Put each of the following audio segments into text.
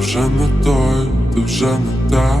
вже не той, ти вже не та,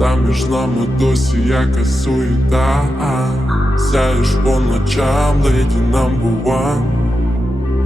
там між нами досі якась суєта. Сяєш по ночам, леді нам бува,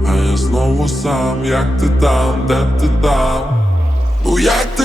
А я знову сам, як ти там, де ти там? Ну як ти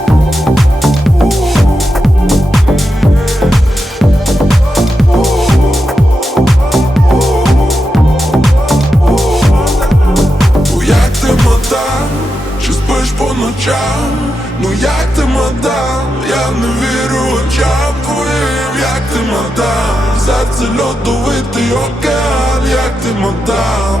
ночам? Ну як ти мадам, я не вірю очам твоїм, як ти мадам, серце льодовитий океан, як ти мадам,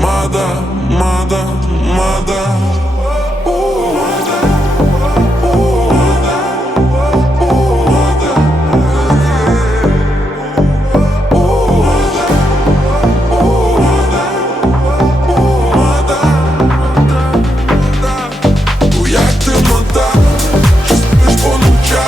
мада, мада, мада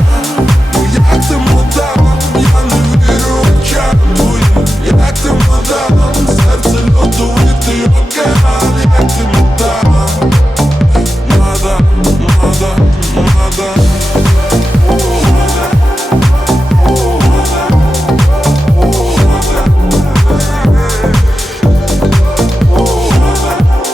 love.